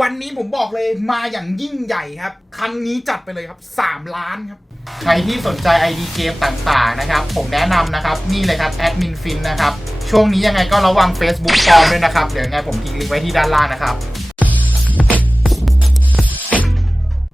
วันนี้ผมบอกเลยมาอย่างยิ่งใหญ่ครับ ครั้งนี้จัดไปเลยครับ 3 ล้านครับ ใครที่สนใจ ID เกมต่างๆนะครับ ผมแนะนำนะครับ นี่เลยครับแอดมินฟินนะครับ ช่วงนี้ยังไงก็ระวัง Facebook ปลอมด้วยนะครับ เดี๋ยวยังไงผมทิ้งลิงก์ไว้ที่ด้านล่างนะครับ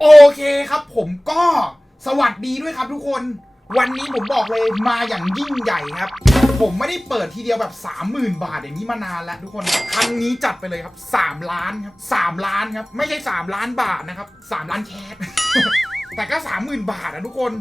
โอเคครับผมก็สวัสดีด้วยครับทุกคน วันนี้ผมบอกเลยมาอย่างยิ่งใหญ่ครับ ผมไม่ได้เปิดทีเดียวแบบ 30,000 บาทอย่างนี้มานานแล้วทุกคนครั้งนี้จัดไปเลยครับ 3 ล้านครับ 3 ล้านครับ ไม่ใช่ 3 ล้านบาทนะครับ 3 ล้านแคสแต่ก็ 30,000 บาทอะทุกคน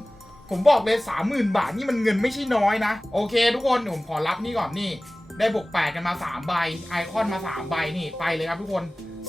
ผมบอกเลย 30,000 บาทนี่มันเงินไม่ใช่น้อยนะ โอเค ทุกคนเดี๋ยวผมขอรับนี่ก่อนนี่ได้บวกแปดกันมา 3 ใบ ไอคอนมา 3 ใบนี่ไปเลยครับทุกคน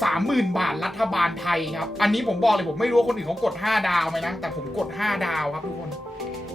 30,000 บาทรัฐบาลไทยครับ อันนี้ผมบอกเลยผมไม่รู้ว่าคนอื่นเขากด 5 ดาวไหมนะ แต่ผมกด 5 ดาวครับทุกคน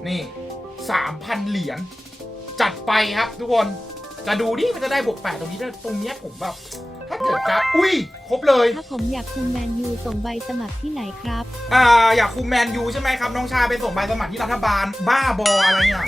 นี่ 3,000 เหรียญ จัดไปครับทุกคนจะดูดิมันจะได้บวกแปดตรงนี้ได้ตรงเนี้ยผมแบบถ้าเกิดการดอุ้ยครบเลย ถ้าผมอยากคุมแมนยูส่งใบสมัครที่ไหนครับ อ่าอยากคุมแมนยูใช่ไหมครับน้องชายไปส่งใบสมัครที่รัฐบาล บ้าบออะไรเนี่ย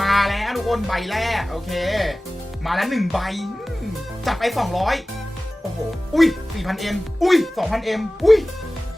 มาแล้วทุกคนใบแรกโอเค มาแล้วหนึ่งใบอืมจัดไป200โอ้โหอุ้ย 4,000M อุ้ย 2,000M อุ้ย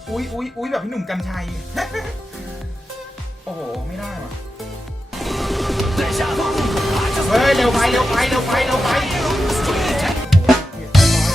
อุ้ยอุ้ยอุ้ยแบบพี่หนุ่มกัญชัย โอ้โห ไม่ได้ว่ะเฮ้ยเร็วไปเร็วไปเร็วไปเร็วไป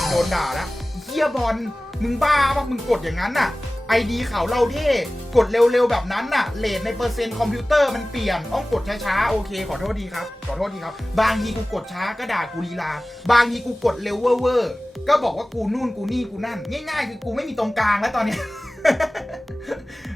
โดนด่าแล้วเฮียบอลมึงบ้าปะมึงกดอย่างนั้นน่ะไอดีเขาเราเท่กดเร็วๆแบบนั้นน่ะเลทในเปอร์เซ็นต์คอมพิวเตอร์มันเปลี่ยนต้องกดช้าๆโอเค ขอโทษดีครับขอโทษดีครับ บางทีกูกดช้าก็ด่ากูลีลา บางทีกูกดเร็วเวอร์ก็บอกว่ากูนู่นกูนี่กูนั่น ง่ายๆ คือกูไม่มีตรงกลางแล้วตอนนี้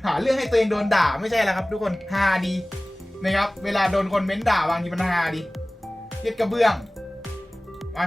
หาเรื่องให้ตัวเองโดนด่าไม่ใช่แล้วครับ ทุกคนฮาดีนะครับ เวลาโดนคนเม้นด่าบางทีมันฮาดี ยดกระเบื้องไป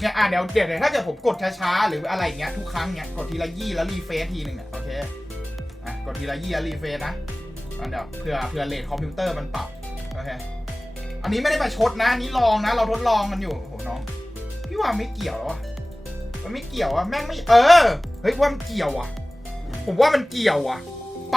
เนี่ยอะเดี๋ยวเดี๋ยวเดี๋ยถ้าเกิดผมกดช้าๆหรืออะไรอย่างเงี้ยทุกครั้งเงี้ยกดทีละยี่แล้วรีเฟซทีหนึ่งอะโอเคอะกดทีละยี่แล้วรีเฟซนะเดี๋ยวเผื่อเผื่อเลทคอมพิวเตอร์มันปรับโอเคอันนี้ไม่ได้ประชดนะนี้ลองนะ เราทดลองกันอยู่โอ้โหน้องพี่ว่าไม่เกี่ยวแล้วะมันไม่เกี่ยวอะแม่งไม่เออเฮ้ยว่ามันเกี่ยวอะผมว่ามันเกี่ยวอะไป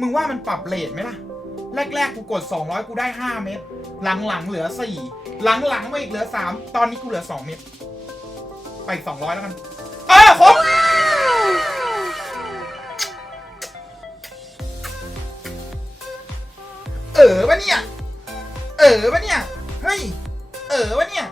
มึงว่ามันปรับเลทไหมล่ะ แรกๆ กูกด 200 กูได้ 5 เม็ดหลังๆ เหลือ 4 หลังๆมาอีกเหลือ 3 ตอนนี้กูเหลือ 2 เม็ดไปอีก200 แล้วกัน เออครบเออวะเนี่ย เออวะเนี่ย เฮ้ย เออวะเนี่ย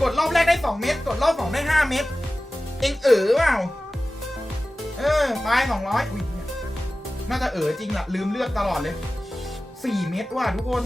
กดรอบแรกได้ 2 เม็ดกดรอบสองได้ 5 เม็ดเองเออเปล่า เออ ไป 200 อุ้ยเนี่ยน่าจะเออจริงละลืมเลือกตลอดเลย สี่เมตรว่ะทุกคน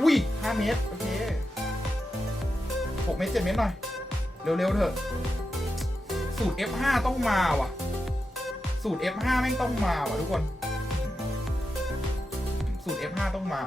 อุ้ยห้าเมตร โอเคหกเมตรเจ็ดเมตรหน่อย เร็ว ๆ เถอะ สูตร F5 ต้องมาว่ะ สูตร F5 แม่งต้องมาว่ะทุกคน สูตร F5 ต้องมา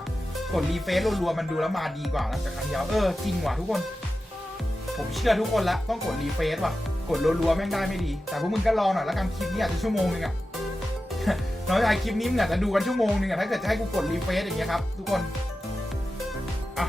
กดรีเฟซรัวๆมันดูแล้วมาดีกว่านะจากครั้งที่แล้วเออ จริงว่ะทุกคน ผมเชื่อทุกคนละต้องกดรีเฟซว่ะ กดรัวๆแม่งได้ไม่ดี แต่พวกมึงก็รอหน่อยแล้วกันคลิปนี้อาจจะชั่วโมงนึงอะ น้อยใจคลิปนี้มึงอาจจะดูกันชั่วโมงนึงอะถ้าเกิดจะให้กูกดรีเฟซอย่างเงี้ยครับทุกคนอะ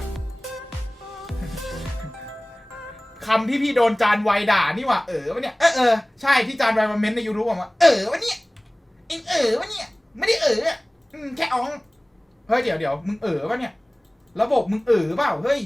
คำที่พี่โดนจานไวด่านี่หว่าเออวะเนี่ยเออเออใช่ที่จานไวมาเม้นในยูทูบบอกว่าเออวะเนี่ยเองเออวะเนี่ยไม่ได้เอออะอืมแค่อ๋องเฮ้ยเดี๋ยวเดี๋ยวมึงเออวะเนี่ยระบบมึงเออเปล่าเฮ้ย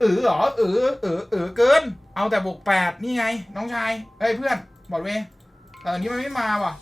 เออเหรอเออเออเออเกิน เอาแต่บวกแปดนี่ไง น้องชายเฮ้ยเพื่อนบอดเวแต่ตอนนี้มันไม่มาว่ะ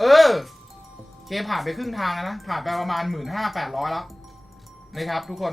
เออ เคผ่านไปครึ่งทางแล้วนะ ผ่านไปประมาณหมื่นห้าแปดร้อยแล้วนะครับ ทุกคน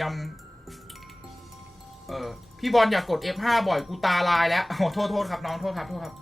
จำเออพี่บอลอยากกด F5 บ่อยกูตาลายแล้วโอ้โทษโทษครับน้องโทษครับโทษครับ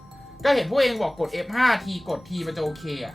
ก็เห็นพวกเองบอกกด F5 ทีกดทีมันจะโอเคอะ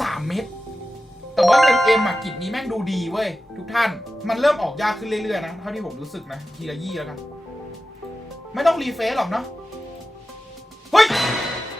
สามเม็ดแต่ว่าเงินเอ็มอะกิจนี้แม่งดูดีเว้ย ทุกท่านมันเริ่มออกยากขึ้นเรื่อยๆนะ เท่าที่ผมรู้สึกนะ ทีละยี่แล้วกัน ไม่ต้องรีเฟซหรอกเนาะเฮ้ย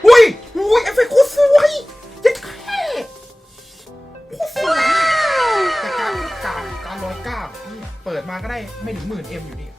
อุ้ยอุ้ยเอฟเฟกต์โคตรสวย 909นี่เปิดมาก็ได้ไม่ถึงหมื่นเอ็มอยู่นี่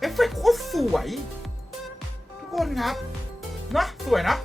เอฟเฟกต์โคตรสวย ทุกคนครับเนะสวยนะ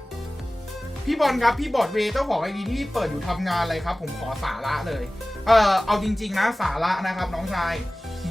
พี่บอลครับ พี่บอดเวเจ้าของไอดีที่เปิดอยู่ทำงานอะไรครับ ผมขอสาระเลย เอ่อเอาจริง ๆ นะสาระนะครับ น้องชาย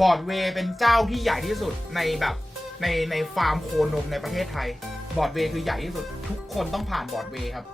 บอดเวเป็นเจ้าที่ใหญ่ที่สุดในแบบในในฟาร์มโคนมในประเทศไทย บอดเวคือใหญ่ที่สุด ทุกคนต้องผ่านบอดเวครับ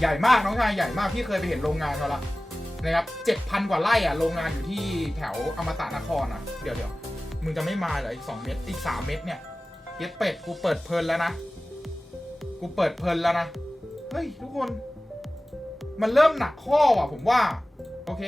ใหญ่มากน้องชายใหญ่มากพี่เคยไปเห็นโรงงานเขาละ นะครับเจ็ดพันกว่าไร่อะโรงงานอยู่ที่แถวอมตะนครอะ เดี๋ยวเดี๋ยวมึงจะไม่มาเหรออีกสองเม็ดอีกสามเม็ดเนี่ยเย็ดเป็ดกูเปิดเพลินแล้วนะ กูเปิดเพลินแล้วนะ เฮ้ย ทุกคน มันเริ่มหนักข้อว่ะผมว่า โอเค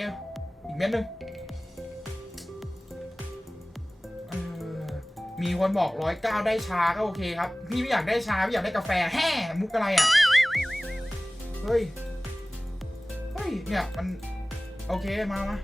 อีกเม็ดหนึ่งมีคนบอกร้อยเก้าได้ชาก็โอเคครับ พี่ไม่อยากได้ชาพี่อยากได้กาแฟแห่มุกอะไรอะ เฮ้ย เฮ้ย เนี่ย มัน โอเคมามา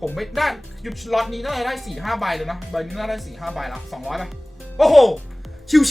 ผมไม่ได้หยุดล็อตนี้น่าจะได้สี่ห้าใบเลยนะใบนี้น่าจะได้สี่ห้าใบละสองร้อยไปโอ้โห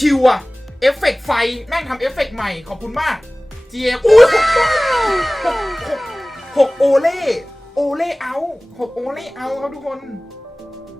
ชิวๆอะ เอฟเฟกต์ไฟ แม่งทำเอฟเฟกต์ใหม่ ขอบคุณมาก GM อุ้ยหกหกหกหกโอเล่โอเล่เอาหกโอเล่เอาครับทุกคน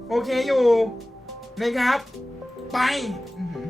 โอเคอยู่นะครับ ไปอื้อหือ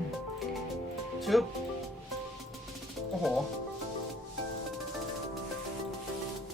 ชึบโอ้โห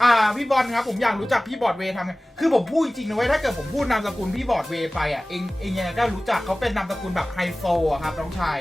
อ่าพี่บอลครับผมอยากรู้จักพี่บอดเวย์ทำไงคือผมพูดจริงๆนะเว้ยถ้าเกิดผมพูดนามสกุลพี่บอดเวย์ไปอะเองเองยังไงก็รู้จักเขาเป็นนามสกุลแบบไฮโซอะครับน้องชาย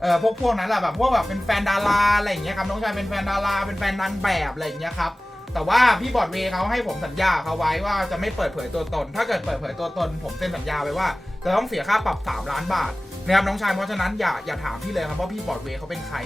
เออพวกพวกนั้นแหละแบบพวกแบบเป็นแฟนดาราอะไรอย่างเงี้ยครับน้องชายเป็นแฟนดาราเป็นแฟนนางแบบอะไรอย่างเงี้ยครับแต่ว่าพี่บอดเวย์เขาให้ผมสัญญาเขาไว้ว่าจะไม่เปิดเผยตัวตน ถ้าเกิดเปิดเผยตัวตน ผมเซ็นสัญญาไว้ว่าจะต้องเสียค่าปรับ 3 ล้านบาทนะครับน้องชายเพราะฉะนั้นอย่าอย่าถามพี่เลยครับว่าพี่บอดเวย์เขาเป็นใคร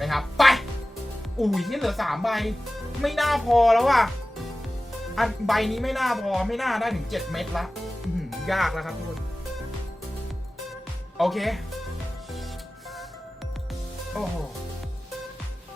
นะครับไป อุ้ยที่เหลือสามใบ ไม่น่าพอแล้วว่ะอันใบนี้ไม่น่าพอไม่น่าได้ถึงเจ็ดเม็ดละยากแล้วครับทุกคนโอเค โอ้โห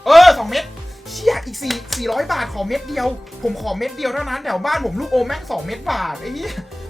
เออสองเม็ดเชี่ยอีกสี่สี่ร้อยบาทขอเม็ดเดียว ผมขอเม็ดเดียวเท่านั้นแถวบ้านผมลูกโอแม่งสองเม็ดบาทไอ้นี่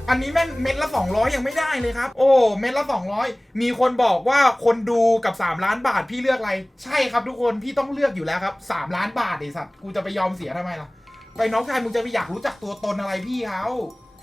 อันนี้แม่งเม็ดละสองร้อยยังไม่ได้เลยครับ โอ้ เม็ดละสองร้อยมีคนบอกว่าคนดูกับสามล้านบาทพี่เลือกอะไร ใช่ครับทุกคนพี่ต้องเลือกอยู่แล้วครับสามล้านบาทไอ้สัตว์กูจะไปยอมเสียทำไมล่ะ ไปน้องชายมึงจะไปอยากรู้จักตัวตนอะไรพี่เขา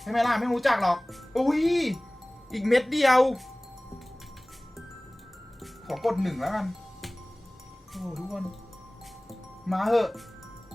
ใช่ไหมล่ะไม่รู้จักหรอก อุ้ย อีกเม็ดเดียว ขอกดหนึ่งแล้วกัน โอ้ทุกคน มาเหอะ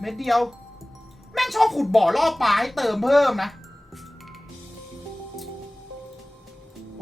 เม็ดเดียว แม่งชอบขุดบ่อล่อปลาให้เติมเพิ่มนะ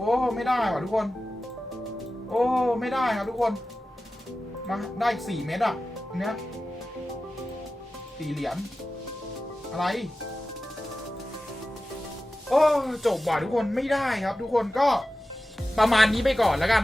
อ้ไม่ได้ว่ะทุกคน โอ้ไม่ได้ครับทุกคน มาได้อีกสี่เม็ดอะเนี้ยสี่เหรียญอะไร โอ้จบว่ะทุกคนไม่ได้ครับ ทุกคนก็ประมาณนี้ไปก่อนแล้วกัน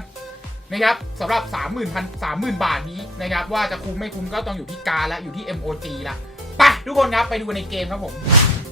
นะครับสำหรับ 30,000พัน30,000บาทนี้นะครับ ว่าจะคุ้มไม่คุ้มก็ต้องอยู่ที่การและอยู่ที่ MOG ละไปทุกคนครับไปดูในเกมครับผม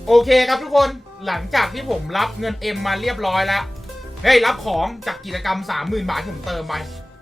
โอเคครับทุกคนหลังจากที่ผมรับเงิน M มาเรียบร้อยแล้ว เฮ้ยรับของจากกิจกรรม 30,000 บาทที่ผมเติมไป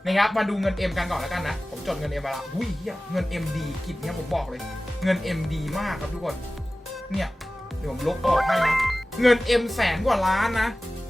นะครับมาดูเงิน M กันก่อนแล้วกันนะผมจดเงิน M มาละอุ้ยเหี้ยเงิน M ดีกิจเนี่ยผมบอกเลย เงิน M ดีมากครับทุกคนเนี่ยเดี๋ยวผมลบออกให้นะเงิน M แสนกว่าล้านนะ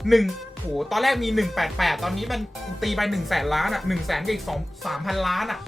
หนึ่งโหตอนแรกมี 188 ตอนนี้มันตีไป1แสนล้านอะ1แสนกับอีก2 3,000ล้านอะ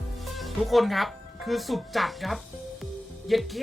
ทุกคนครับคือสุดจัดครับเย็ดเค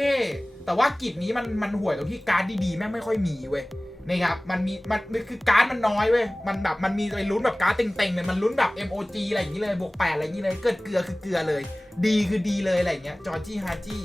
แต่ว่ากิจนี้มันมันห่วยตรงที่การ์ดดีๆแม่งไม่ค่อยมีเว้ย นะครับมันมีมันคือการ์ดมันน้อยเว้ยมันแบบมันมีไปลุ้นแบบการ์ดเต็งๆเลยมันลุ้นแบบ MOG อะไรอย่างนี้เลยบวก8อะไรอย่างนี้เลยเกิดเกลือคือเกลือเลย ดีคือดีเลยอะไรอย่างเงี้ยจอร์จี้ฮาจี้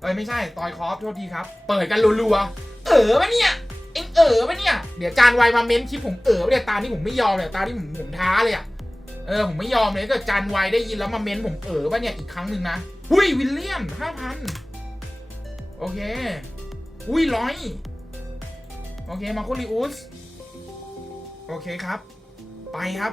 เอ้ยไม่ใช่ตอยคอฟโทษทีครับ เปิดกันรัวๆเออปะเนี่ยเอ็งเออปะเนี่ยเดี๋ยวจานไวมาเม้นคลิปผมเออปะเนี่ยตาที่ผมไม่ยอมเลยตาที่ผมผมท้าเลยอะเออผมไม่ยอมเลยกิดจานไวได้ยินแล้วมาเม้นผมเออปะเนี่ยอีกครั้งหนึ่งนะหุ้ยวิลเลียมห้าพันโอเค อุ้ยร้อย โอเค มาโคลิอุส โอเคครับ ไปครับ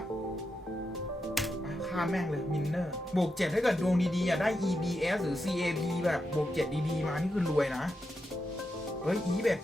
ไปฆ่าแม่งเลย มินเนอร์ บวกเจ็ดถ้าเกิดดวงดีๆอะได้ EBS หรือ CAP แบบบวกเจ็ดดีๆ มา นี่คือรวยนะ เฮ้ยอีเบ็ด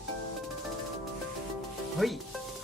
เฮ้ย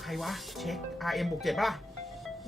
ใครวะ เช็ค RM บวกเจ็ดป่ะ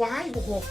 วายบวกหก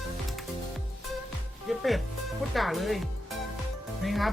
เย็ดเป็ดโคตรกาเลย นี่ครับ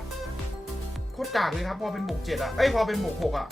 โคตรกากเลยครับ พอเป็นบวกเจ็ดอะ เอ้ย พอเป็นบวกหกอะ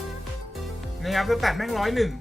นะครับสแตทแม่งร้อยหนึ่ง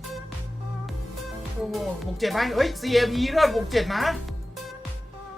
โอ้โหบวกเจ็ดไหมเฮ้ย CAP ด้วยบวกเจ็ดนะ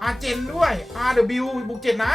อาเจนด้วย RW บวกเจ็ดนะ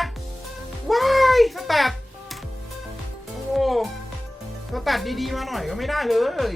ว้ายสแตทโอ้สแตทดีๆมาหน่อยก็ไม่ได้เลย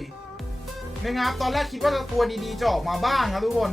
นะครับตอนแรกคิดว่าตัวดีๆจะออกมาบ้างครับทุกคน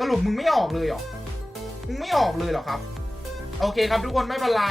สรุปมึงไม่ออกเลยหรอ มึงไม่ออกเลยหรอครับ โอเคครับทุกคนไม่เป็นไร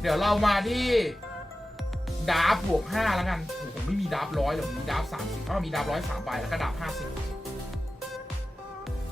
เดี๋ยวเรามาที่ดาร์ฟบวกห้าแล้วกัน ผมไม่มีดาร์ฟร้อยหรอกผมมีดาร์ฟสามสิบอ้าวมีดาร์ฟร้อยสามใบแล้วก็ดาร์ฟห้าสิบ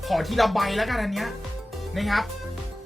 ขอทีละใบแล้วกันอันเนี้ยนะครับ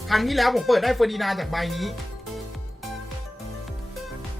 ครั้งที่แล้วผมเปิดได้เฟอร์ดินาจากใบนี้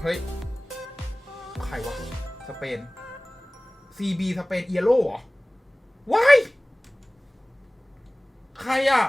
เฮ้ย ใครวะ สเปน CB สเปนเอโร่เหรอว้ายใครอะ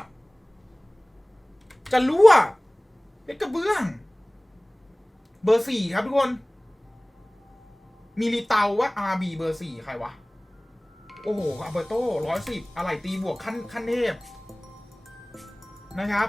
จะรั่วเพชรกระเบื้อง เบอร์สี่ครับทุกคน มีรีเตาวะ RB เบอร์สี่ใครวะ โอ้โหอาเบิร์โต้ร้อยสิบอะไรตีบวกขั้นขั้นเทพนะครับ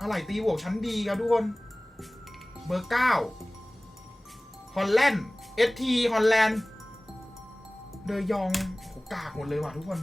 อะไรตีบวกชั้นดีครับทุกคน เบอร์เก้าฮอลแลนด์เอสทีฮอลแลนด์ เดยองโหกากหมดเลยว่ะทุกคน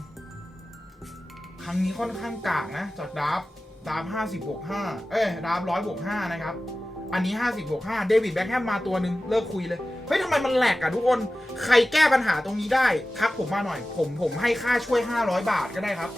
ครั้งนี้ค่อนข้างกากนะ จากดาร์ฟดาร์ห้าสิบบวกห้าเอ้ยดาร์ร้อยบวกห้านะครับ อันนี้ห้าสิบบวกห้าเดวิดแบ็คแฮมมาตัวหนึ่งเลิกคุยเลย เฮ้ยทำไมมันแหลกอะทุกคน ใครแก้ปัญหาตรงนี้ได้ทักผมมาหน่อย ผมผมให้ค่าช่วย 500 บาทก็ได้ครับ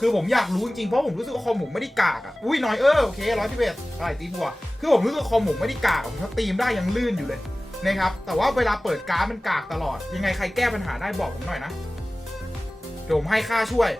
คือผมอยากรู้จริงๆเพราะผมรู้สึกว่าคอมผมไม่ได้กากอะอุ้ยน้อยเออโอเคร้อยสิบเอ็ดอะไรตีบัวคือผมรู้สึกว่าคอมผมไม่ได้กากอะผมสตรีมได้ยังลื่นอยู่เลยนะครับแต่ว่าเวลาเปิดการ์ดมันกากตลอด ยังไงใครแก้ปัญหาได้บอกผมหน่อยนะเดี๋ยวผมให้ค่าช่วย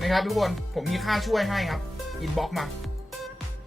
นะครับทุกคนผมมีค่าช่วยให้ครับอินบ็อกมา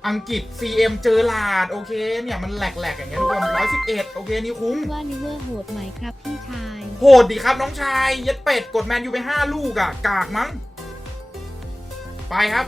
อังกฤษ CM เจอลาด โอเค เนี่ย มันแหลกๆ อย่างเงี้ยทุกคนร้อยสิบเอ็ดโอเค นี่คุ้ม ว่าลิเวอร์โหดไหมครับพี่ชาย โหดดีครับน้องชายเย็ดเป็ด กดแมนยูไป5ลูกอะกากมั้ง ไปครับ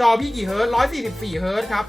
จอพี่กี่เฮิร์ตร้อยสี่สิบสี่เฮิร์ตครับ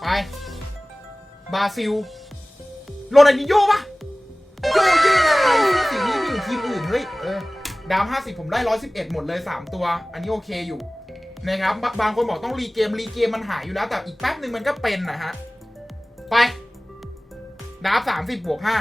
ไป บราซิล โรนัลดินโญ่ปะโยเย่อะไรสิ่งนี้มีอยู่ทีมอื่น เฮ้ย เออ ดามห้าสิบผมได้ร้อยสิบเอ็ดหมดเลย3ตัว อันนี้โอเคอยู่ นะครับบางบางคนบอกต้องรีเกมรีเกมมันหายอยู่แล้วแต่อีกแป๊บหนึ่งมันก็เป็นนะฮะไปดาบสามสิบบวกห้า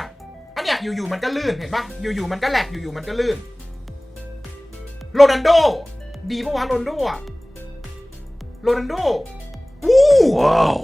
อันเนี้ยอยู่ๆมันก็ลื่นเห็นปะอยู่ๆมันก็แหลกอยู่ๆมันก็ลื่นโรนันโด ดีปะวะโรนันโดอะโรนันโดวู้ว้าว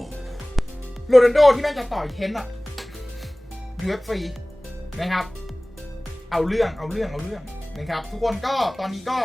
โรนันโดที่แม่งจะต่อยเทนอะ UFC นะครับ เอาเรื่องเอาเรื่องเอาเรื่องนะครับ ทุกคนก็ตอนนี้ก็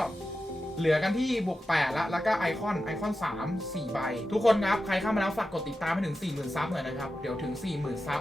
เหลือกันที่บวก8ล้วแล้วก็ไอคอนไอคอน3 4ใบ ทุกคนครับ ใครเข้ามาแล้วฝากกดติดตามให้ถึง 40,000ซับหน่อยนะครับ เดี๋ยวถึง 40,000ซับ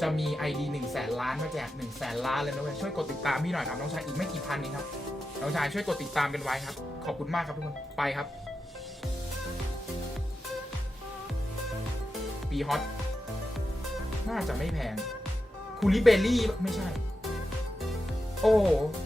จะมี ID 1 0 0 0 0แสนล้านมาแจก1 0 0 0 0แสนล้านเลยนะเว้ยช่วยกดติดตามพี่หน่อยครับน้องชายอีกไม่กี่พันนี้ครับน้องชายช่วยกดติดตามกันไว้ครับ ขอบคุณมากครับทุกคนไปครับปีฮอตน่าจะไม่แพงคูลิเบลลี่ไม่ใช่ โอ้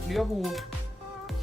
ลิเวอร์พูล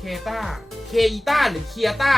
เคต้าเคอีต้าหรือเคียต้า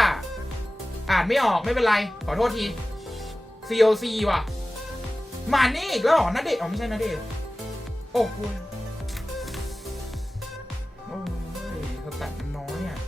อ่านไม่ออกไม่เป็นไร ขอโทษที COC ว่ะ มานี่อีกแล้วเหรอนาเดชอ๋อไม่ใช่นาเดชโอ้โหโอ้ยสแตทมันน้อยอะ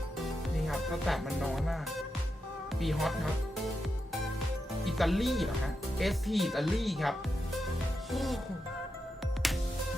นี่ครับสแตทมันน้อยมากปีฮอตครับ อิตาลีเหรอฮะ ST อิตาลีครับ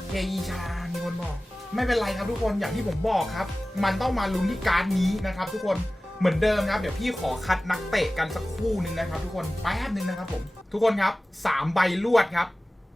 เคอีชา มีคนบอก ไม่เป็นไรครับทุกคนอย่างที่ผมบอกครับ มันต้องมาลุ้นที่การ์ดนี้นะครับ ทุกคนเหมือนเดิมครับ เดี๋ยวพี่ขอคัดนักเตะกันสักครู่หนึ่งนะครับ ทุกคนแป๊บหนึ่งนะครับ ผม ทุกคนครับสามใบลวดครับ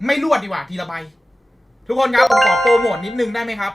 ไม่ลวดดีกว่าทีละใบ ทุกคนครับผมขอโปรโมทนิดนึงได้ไหมครับ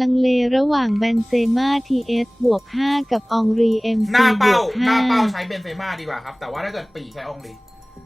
ลังเลระหว่างแบนเซม่าทีเอสบวก5กับอองรีเอ็มหน้าซีบเป้า วกหน้าเป้า5ใช้เบนเซม่าดีกว่าครับ แต่ว่าถ้าเกิดปีใช้อองลี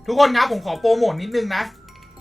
ทุกคนครับผมขอโปรโมทนิดนึงนะ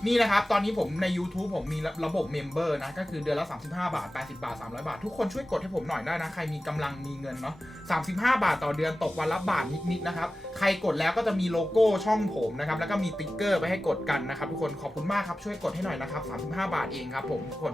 นี่นะครับ ตอนนี้ผมใน YouTube ผมมีระบบเมมเบอร์นะ ก็คือเดือนละ 35 บาท 80 บาท 300 บาท ทุกคนช่วยกดให้ผมหน่อยได้นะ ใครมีกำลังมีเงินเนาะ 35 บาทต่อเดือนตกวันละบาทนิดๆนะครับ ใครกดแล้วก็จะมีโลโก้ช่องผมนะครับ แล้วก็มีติ๊กเกอร์ไปให้กดกันนะครับ ทุกคนขอบคุณมากครับช่วยกดให้หน่อยนะครับ 35 บาทเองครับ ผมทุกคน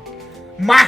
มา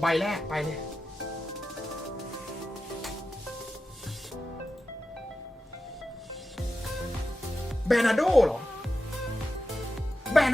ใบแรกไปเลยแบนาโดเหรอ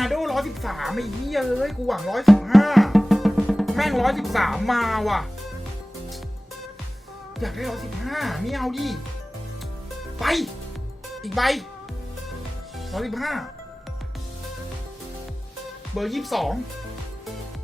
นาโดร้อยสิบสามไอ้เหี้ยเอ้ยกูหวังร้อยสิบห้าแม่งร้อยสิบสามมาว่ะ อยากได้ร้อยสิบห้าไม่เอาดิ ไป อีกใบร้อยสิบห้าเบอร์ยี่สิบสอง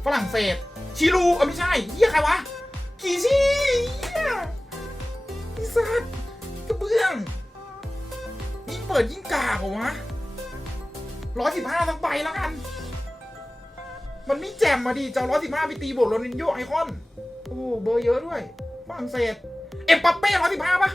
ฝรั่งเศส ชิลูเออไม่ใช่เหี้ยใครวะ กีซี่เหี้ยไอีสัตว์กระเบื้องยิ่งเปิดยิ่งกากเหรอวะ ร้อยสิบห้าทั้งใบแล้วกัน มันไม่แจ่มมาดิจะร้อยสิบห้าไปตีบทโรนินโยไอคอน โอ้เบอร์เยอะด้วยฝรั่งเศส เอ็มปัปเป้ร้อยสิบห้าปะ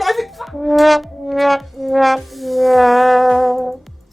ร้อยสิบสาม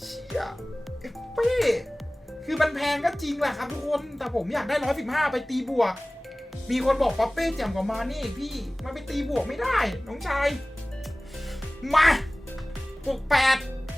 เชี่ยเอ็มเป้คือมันแพงก็จริงแหละครับทุกคน แต่ผมอยากได้ร้อยสิบห้าไปตีบวก มีคนบอกปัปเป้แจ่มกว่ามานี่พี่มันไปตีบวกไม่ได้ น้องชาย มาหกแปด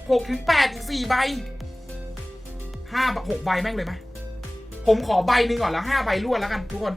หกถึงแปดอีกสี่ใบห้าหกใบแม่งเลยไหมผมขอใบหนึ่งก่อนแล้วห้าใบรวดแล้วกันทุกคน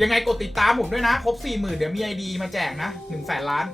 ยังไงกดติดตามผมด้วยนะ ครบสี่หมื่นเดี๋ยวมีไอดีมาแจกนะหนึ่งแสนล้าน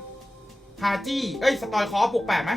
ฮาจี้ เอ้ย สตอยคอร์บวกแปดไหม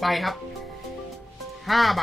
ไปครับห้าใบ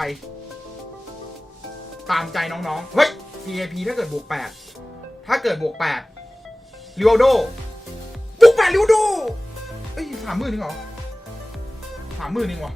ตามใจน้องๆ เฮ้ย CAP ถ้าเกิดบวกแปดถ้าเกิดบวกแปดลิโอโด แปดลิโอโดเอ้ยสามหมื่นนึงเหรอสามหมื่นนึงวะ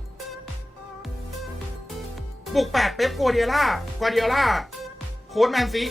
บวกแปดเป๊ปกัวเดียล่ากวเดียล่าโค้ดแมนซี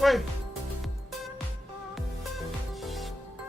เฮ้ย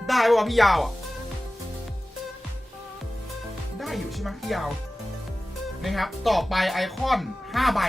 ได้ปะวะพี่ยาวอะ ได้อยู่ใช่ไหมพี่ยาว นะครับ ต่อไปไอคอน5ใบ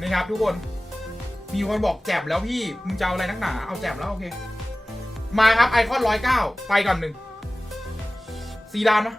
นะครับทุกคน มีคนบอกแจบแล้วพี่ มึงจะเอาอะไรนักหนา เอาแจบแล้ว โอเค มาครับไอคอน109ไปก่อนหนึ่งสีดานนะ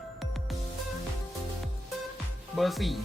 เบอร์สี่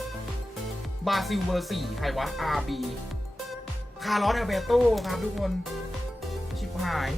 บาซิลเบอร์สี่ใครวะ RB คาร์ลอสอเบโต้ครับทุกคน ชิบหาย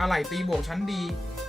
อะไรตีบวกชั้นดี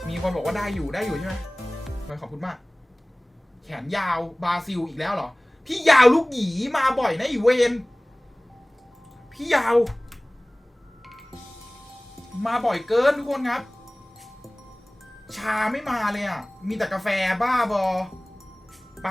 มีคนบอกว่าได้อยู่ได้อยู่ใช่ไหมขอบคุณมาก แขนยาวบราซิลอีกแล้วเหรอ พี่ยาวลูกหยีมาบ่อยนะอีเวนพี่ยาว มาบ่อยเกินทุกคนครับ ชาไม่มาเลยอะ มีแต่กาแฟบ้าบอ ไป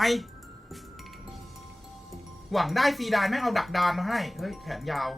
หวังได้ซีดานไม่เอาดักดานมาให้ เฮ้ย แขนยาว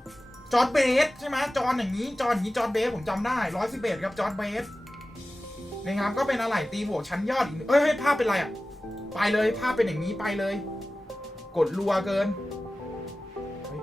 จอร์ดเบสใช่ไหมจอร์ดอย่างนี้ จอร์ดอย่างนี้จอร์ดเบสผมจำได้ร้อยสิบเอ็ดครับจอร์ดเบสนะครับ ก็เป็นอะไรตีบวกชั้นยอดอีกเอ้ยเฮ้ยภาพเป็นไรอะ ไปเลยภาพเป็นอย่างนี้ไปเลย กดรัวเกิน เฮ้ย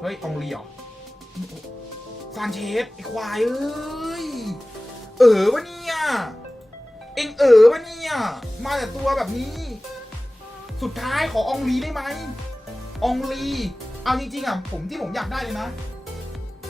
เฮ้ยองเลียวซานเชสไอควายเอ้ย เออวะนี่ เอ็งเออวะเนี่ยมาแต่ตัวแบบนี้ สุดท้ายขอองลีได้ไหมองลีเอาจริงๆอะผมที่ผมอยากได้เลยนะ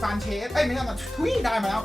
ซานเชสเอ้ยไม่ใช่ซานทุยได้มาแล้ว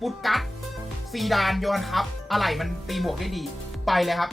ปุตกัสซีดานโยนครับ อะไรมันตีบวกได้ดีไปเลยครับ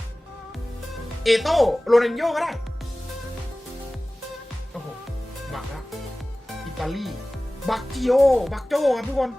เอโต้โรนันโยก็ได้โอ้โหบักล้วอิตาลีบักจิโอบักโจครับทุกคน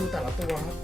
ดูแต่ละตัวครับ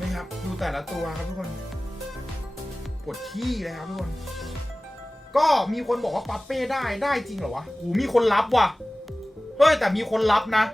นี่ครับ ดูแต่ละตัวครับทุกคนปวดขี้เลยครับทุกคน ก็มีคนบอกว่าปัปเป้ได้ได้จริงเหรอวะโอ้มีคนรับว่ะเฮ้ยแต่มีคนรับนะ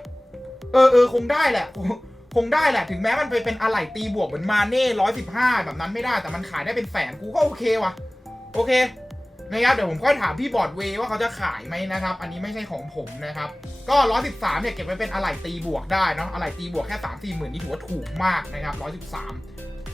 เออเออคงได้แหละ คงได้แหละ ถึงแม้มันไปเป็นอะไหล่ตีบวกเหมือนมาเน่ร้อยสิบห้าแบบนั้นไม่ได้แต่มันขายได้เป็นแสนกูก็โอเคว่ะ โอเค นะครับเดี๋ยวผมค่อยถามพี่บอร์ดเวว่าเขาจะขายไหมนะครับ อันนี้ไม่ใช่ของผมนะครับ ก็ร้อยสิบสามเนี่ยเก็บไว้เป็นอะไหล่ตีบวกได้เนาะอะไหล่ตีบวกแค่สามสี่หมื่นนี่ถือว่าถูกมากนะครับร้อยสิบสาม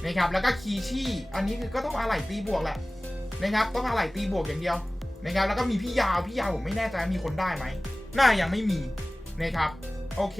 นะครับแล้วก็คีชี่อันนี้คือก็ต้องอะไหล่ตีบวกแหละนะครับต้องอะไหล่ตีบวกอย่างเดียวนะครับแล้วก็มีพี่ยาวพี่ยาวผมไม่แน่ใจมีคนได้ไหมน่ายังไม่มีนะครับโอเค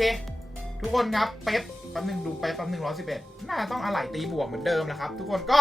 ทุกคนครับเป๊ป แป๊บนึงดูเป๊ปแป๊บนึงร้อยสิบเอ็ดน่าจะต้องอะไหล่ตีบวกเหมือนเดิมนะครับ ทุกคนก็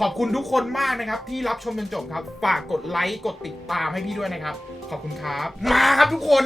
ขอบคุณทุกคนมากนะครับ ที่รับชมจนจบครับ ฝากกดไลค์กดติดตามให้พี่ด้วยนะครับ ขอบคุณครับ มาครับทุกคน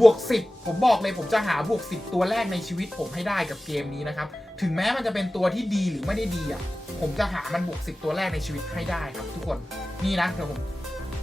บวก 10 ผมบอกเลยผมจะหาบวก 10 ตัวแรกในชีวิตผมให้ได้กับเกมนี้นะครับ ถึงแม้มันจะเป็นตัวที่ดีหรือไม่ได้ดีอะ ผมจะหามันบวก 10 ตัวแรกในชีวิตให้ได้ครับ ทุกคน นี่นะเดี๋ยวผม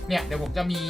เนี่ยเดี๋ยวผมจะมี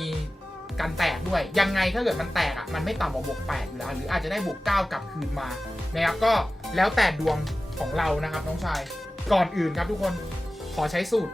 การแตกด้วยยังไงถ้าเกิดมันแตกอะมันไม่ต่ำกว่าบวก8อยู่แล้วหรืออาจจะได้บวก9กลับคืนมานะครับก็แล้วแต่ดวงของเรานะครับน้องชายก่อนอื่นครับทุกคนขอใช้สูตร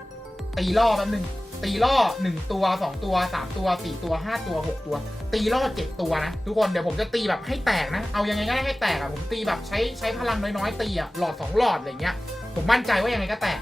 ตีล่อแป๊บนึงตีล่อ 1 ตัว 2 ตัว 3 ตัว 4 ตัว 5 ตัว 6 ตัว ตีล่อ 7 ตัวนะ ทุกคนเดี๋ยวผมจะตีแบบให้แตกนะ เอายังไงก็ได้ให้แตกอะผมตีแบบใช้ใช้พลังน้อยๆ ตีอะหลอด 2 หลอดอะไรเงี้ย ผมมั่นใจว่ายังไงก็แตก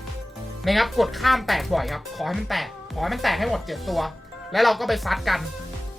นะครับกดข้ามแตกบ่อยครับ ขอให้มันแตก ขอให้มันแตกให้หมด 7 ตัว แล้วเราก็ไปซัดกัน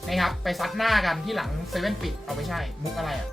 นะครับ ไปซัดหน้ากันที่หลังเซเว่นปิดเอาไม่ใช่ มุกอะไรอะ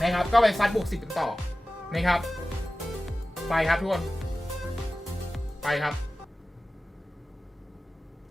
นะครับ ก็ไปซัดบวกสิบกันต่อนะครับ ไปครับทุกคนไปครับ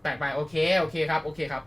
แตกไปโอเคโอเคครับโอเคครับ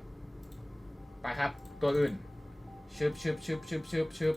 ไปครับ ตัวอื่นชึบชึบชึบชึบชึบชึบ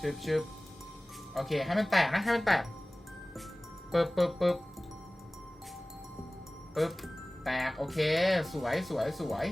ชึบชึบโอเค ให้มันแตกนะให้มันแตกปึ๊บปึ๊บปึ๊บปึ๊บ แตกโอเค สวยสวยสวย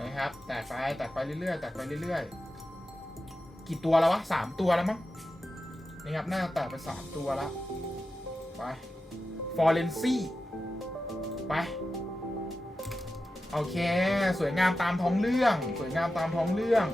นะครับ แตกไปแตกไปเรื่อยๆแตกไปเรื่อยๆ กี่ตัวแล้ววะสามตัวแล้วมั้งนะครับน่าจะแตกไปสามตัวแล้วไปฟอร์เรนซี่ไปโอเค สวยงามตามท้องเรื่อง สวยงามตามท้องเรื่อง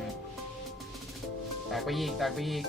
แตกไปอีกแตกไปอีก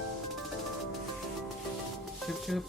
ชึบชึบ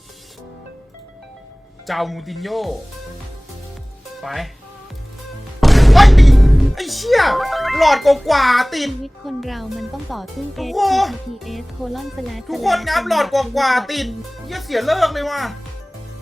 เจ้ามูตินโย ไปไอ้ยไอ้เชี่ยหลอดกว่าๆติด ชีวิตคนเรามันต้องต่อสู้ทุก S คน T P S colon slash ทุกคนงับหลอดกว่าๆติดเหี้ยเสียเลิกเลยว่ะ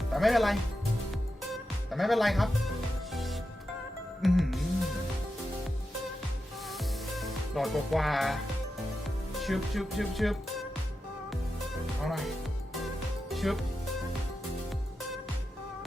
แต่ไม่เป็นไร แต่ไม่เป็นไรครับอือหือหลอดกว่าๆชึบชึบชึบชึบเอาหน่อยชึบ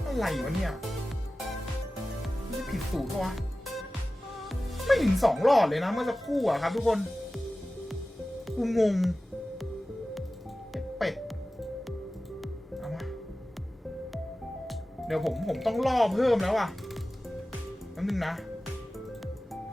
อะไรวะเนี่ยนี่ ผิดสูตรปะวะ ไม่ถึงสองหลอดเลยนะ เมื่อสักครู่อะครับ ทุกคน กูงง เป็ดเอามา เดี๋ยวผมผมต้องล่อเพิ่มแล้วอะแป๊บนึงนะ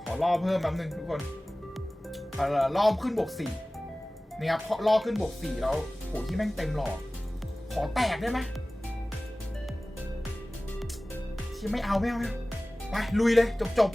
ขอล่อเพิ่มแป๊บนึงทุกคนเออล่อขึ้นบวกสี่นี่ครับพอล่อขึ้นบวกสี่แล้วโหที่แม่งเต็มหลอด ขอแตกได้ไหมที่ไม่เอาไม่เอาไม่เอา ไปลุยเลย จบจบ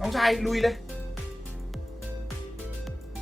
น้องชายลุยเลย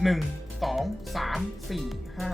หนึ่งสองสามสี่ห้า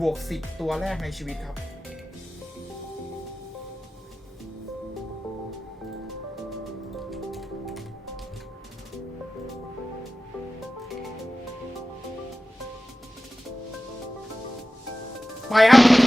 บวกสิบตัวแรกในชีวิตครับ ไปครับ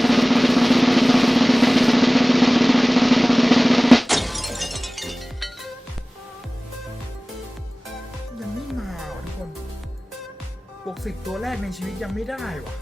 ชีวิตยังไม่ได้ว่ะ